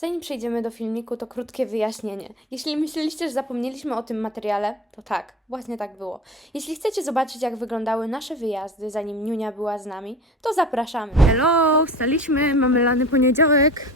Zanim przejdziemy do filmiku, to krótkie wyjaśnienie. Jeśli myśleliście, że zapomnieliśmy o tym materiale, to tak, właśnie tak było. Jeśli chcecie zobaczyć, jak wyglądały nasze wyjazdy, zanim Niunia była z nami, to zapraszamy. Hello, wstaliśmy, mamy lany poniedziałek.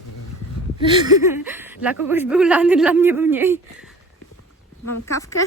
dla kogoś był lany, dla mnie mniej. Mam kawkę,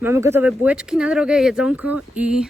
mamy gotowe bułeczki na drogę, jedzonko i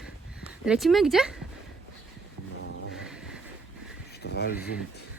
lecimy gdzie? Stralsund.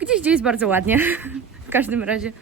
Gdzieś, gdzie jest bardzo ładnie. W każdym razie.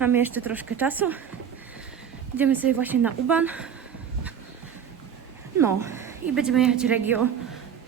Mamy jeszcze troszkę czasu. Idziemy sobie właśnie na Uban. No i będziemy jechać regio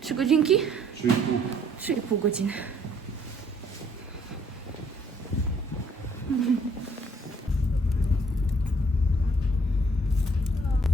3 godzinki? 3,5. 3,5 godziny.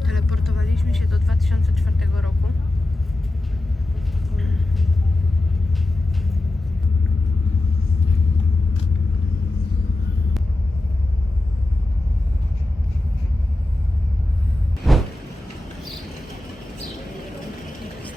Teleportowaliśmy się do 2004 roku.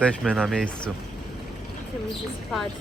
Jesteśmy na miejscu. Chce mi się spać.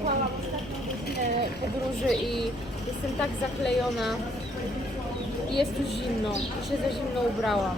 Spałam ostatnią godzinę podróży i jestem tak zaklejona. I Jest tu zimno. I się za zimno ubrałam.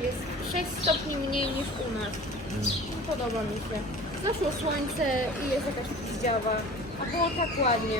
Jest 6 stopni mniej niż u nas. Podoba mi się. Zaszło słońce i jest jakaś pizdziawa. A było tak ładnie.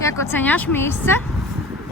Jak oceniasz miejsce?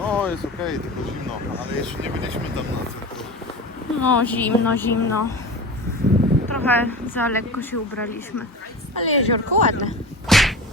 O, jest okej, tylko zimno, ale jeszcze nie byliśmy tam na centrum. No, zimno, zimno. Trochę za lekko się ubraliśmy. Ale jeziorko ładne.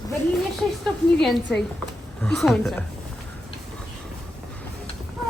W Berlinie 6 stopni więcej. I słońce.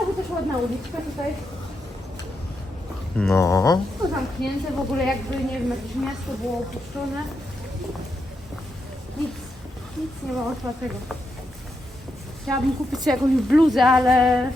Ale też ładna uliczka tutaj. No, To zamknięte w ogóle jakby, nie wiem, jakieś miasto było opuszczone. Nic, nic nie ma otwartego. Chciałabym kupić sobie jakąś bluzę, ale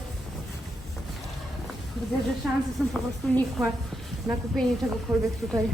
widzę, że szanse są po prostu nikłe na kupienie czegokolwiek tutaj.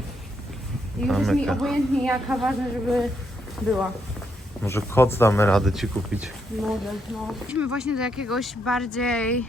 I już jest mi obojętnie jaka, ważne, żeby była. może koc damy radę ci kupić. Model, no. Idźmy właśnie do jakiegoś bardziej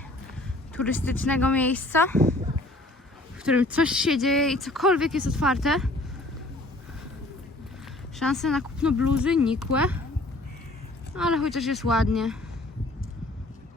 turystycznego miejsca, w którym coś się dzieje i cokolwiek jest otwarte. Szanse na kupno bluzy nikłe, ale chociaż jest ładnie.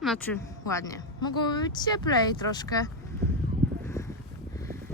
Znaczy, ładnie. Mogłoby być cieplej troszkę.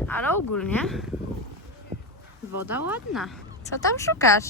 Ale ogólnie woda ładna. Co tam szukasz?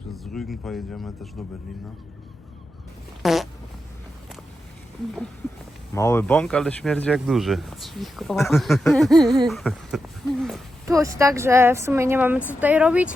Przez Rügen pojedziemy też do Berlina. Mały bąk, ale śmierdzi jak duży. Cicho. Czuć tak, że w sumie nie mamy co tutaj robić.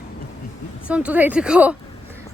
Są tutaj tylko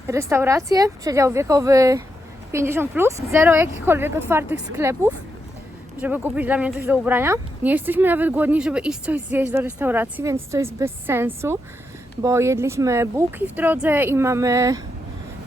restauracje. Przedział wiekowy 50+. Plus. Zero jakichkolwiek otwartych sklepów, żeby kupić dla mnie coś do ubrania. Nie jesteśmy nawet głodni, żeby iść coś zjeść do restauracji, więc to jest bez sensu, bo jedliśmy bułki w drodze i mamy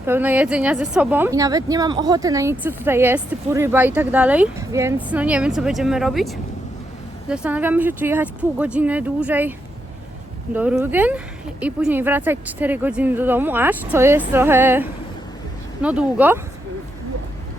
pełno jedzenia ze sobą i nawet nie mam ochoty na nic, co tutaj jest, typu ryba i tak dalej, więc no nie wiem, co będziemy robić. Zastanawiamy się, czy jechać pół godziny dłużej do Rügen i później wracać 4 godziny do domu aż, co jest trochę no długo.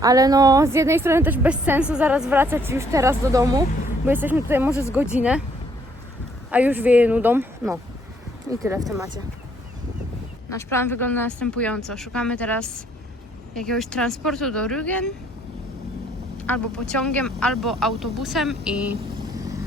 Ale no z jednej strony też bez sensu zaraz wracać już teraz do domu, bo jesteśmy tutaj może z godzinę, a już wieje nudą. No i tyle w temacie. Nasz plan wygląda następująco. Szukamy teraz jakiegoś transportu do Rügen, albo pociągiem, albo autobusem i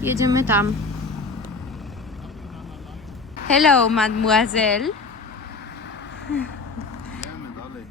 jedziemy tam. Hello, mademoiselle. Idziemy dalej.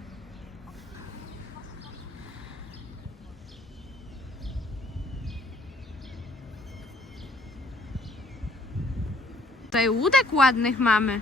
Tutaj łódek ładnych mamy.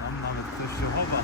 Tam nawet ktoś się chowa.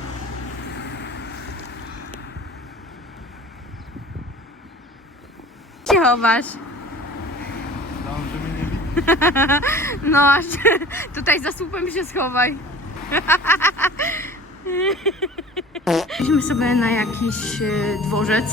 Gdzie chowasz? Tam, że mnie nie widzi. No aż tutaj za słupem się schowaj. Idźmy sobie na jakiś e, dworzec,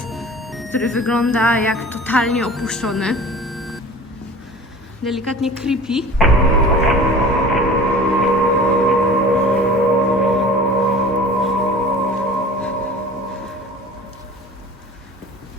który wygląda jak totalnie opuszczony. Delikatnie creepy.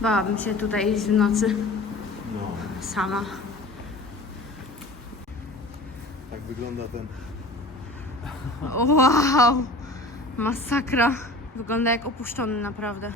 Bałabym się tutaj iść w nocy No. sama. Tak wygląda ten. Wow! Masakra. Wygląda jak opuszczony naprawdę.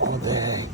Odejdź.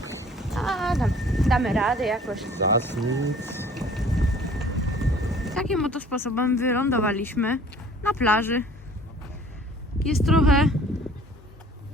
A, dam, damy radę jakoś. Zasnic. Takim oto sposobem wylądowaliśmy na plaży. Jest trochę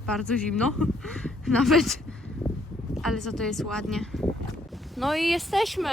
bardzo zimno, nawet, ale za to jest ładnie. No i jesteśmy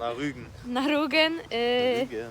Na Rügen. na Rugen. Yy, Rügen.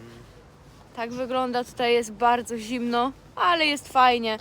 tak wygląda, tutaj jest bardzo zimno, ale jest fajnie.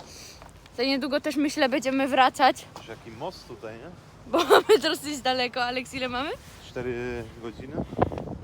Za niedługo też myślę będziemy wracać, Masz jaki most tutaj, nie? bo mamy dosyć daleko. Aleks, ile mamy? 4 godziny?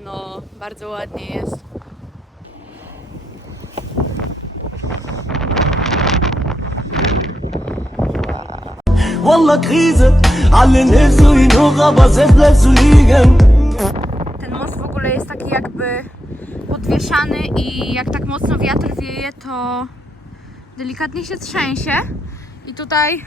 No, bardzo ładnie jest. والله كريزة على نفسه ينوغ بسيف نفسه يجن Ten most w ogóle jest taki jakby podwieszany i jak tak mocno wiatr wieje, to delikatnie się trzęsie. I tutaj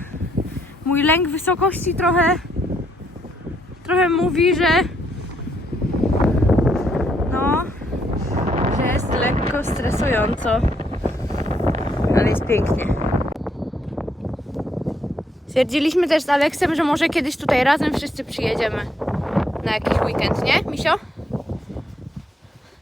mój lęk wysokości trochę trochę mówi, że no, że jest lekko stresująco. Ale jest pięknie. Stwierdziliśmy też z Aleksem, że może kiedyś tutaj razem wszyscy przyjedziemy na jakiś weekend, nie, Misio?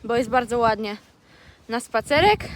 Bo jest bardzo ładnie. Na spacerek.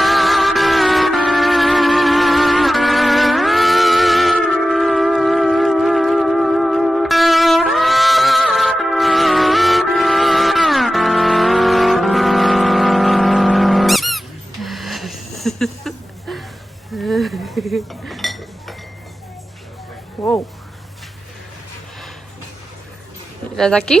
Ile taki?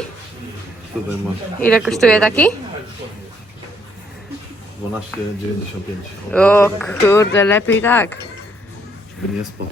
Tutaj masz Ile kosztuje taki? 12,95. O kurde, lepiej tak. Żeby nie spadł.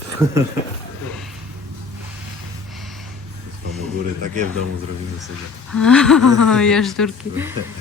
Tam u góry takie w domu zrobimy sobie. O, jeszczurki.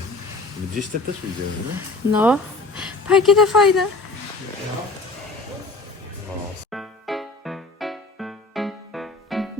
Gdzieś te też idziemy, nie? No. Pa, jakie te fajne.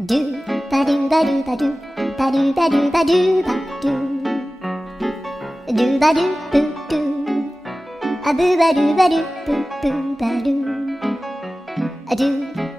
do ba do ba do ba do ba do ba do ba do ba do do ba do boo do a boo ba do ba do boo boo ba do a do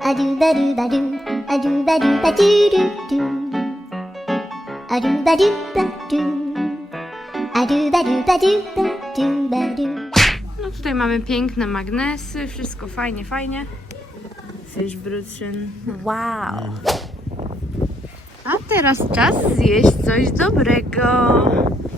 a do ba do ba do a do ba do ba do do do a do ba do ba do a do ba do ba do ba do ba do No tutaj mamy piękne magnesy, wszystko fajnie, fajnie. Fish Brutschen. Wow. A teraz czas zjeść coś dobrego.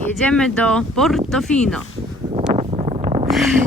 Jedziemy do Portofino.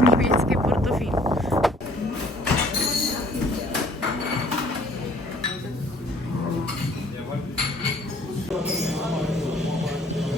Niemieckie Portofino.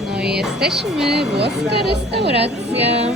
No i jesteśmy. Włoska restauracja.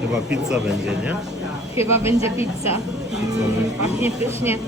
Chyba pizza będzie, nie? Chyba będzie pizza. Mm, pachnie pysznie.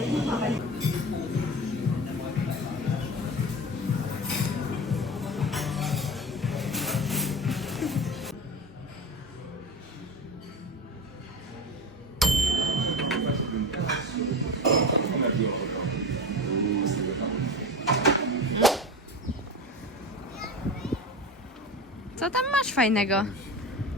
Co tam masz fajnego?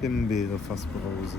Himbeere Fassbrause.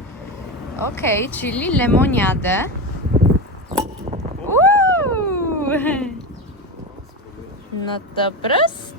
Okej, czyli lemoniadę. Uuu. No to prost.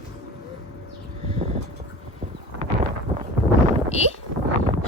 I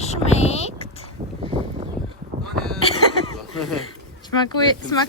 schmeckt. Smakuje, smak,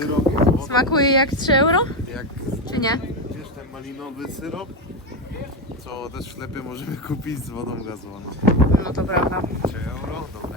smakuje jak 3 euro? Jak Czy nie? wiesz ten malinowy syrop, co też w sklepie możemy kupić z wodą gazowaną. No to prawda. 3 euro, dobra.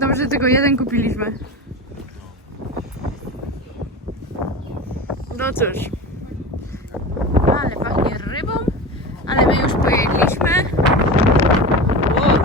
Dobrze, tylko jeden kupiliśmy. No cóż. Ale pachnie rybą, ale my już pojedliśmy. Wow.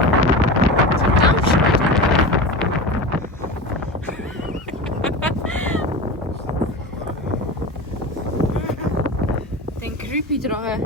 Co tam w środku? Ten creepy trochę.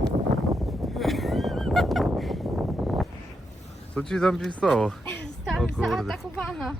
Co ci tam się stało? Zostałam O kurde. zaatakowana.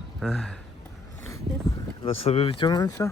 Dasz sobie wyciągnąć to?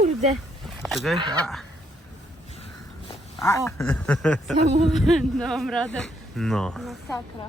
Kurde. Czekaj. Znowu dałam radę. No. Masakra.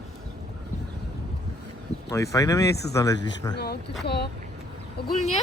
No i fajne miejsce znaleźliśmy. No, tylko ogólnie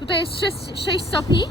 tutaj jest 6, 6 stopni,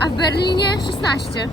a w Berlinie 16.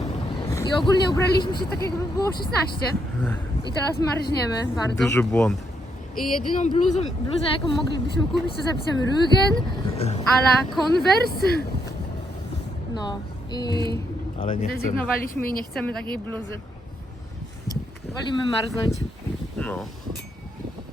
I ogólnie ubraliśmy się tak, jakby było 16. I teraz marzniemy bardzo. Duży błąd. I jedyną bluzą, bluzę, jaką moglibyśmy kupić, to zapisem Rügen a la Converse. No i Ale nie chcemy. zrezygnowaliśmy i nie chcemy takiej bluzy. Wolimy marznąć. No.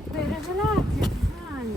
Tutaj rewelacja, kochani.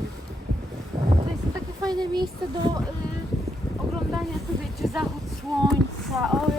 To jest takie fajne miejsce do y, oglądania tutaj, czy zachód słońca. Ojej,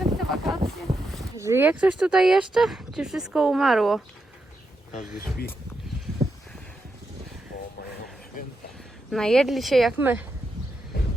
jak te wakacje. Żyje ktoś tutaj jeszcze? Czy wszystko umarło? Każdy śpi. Najedli się jak my.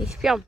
I śpią.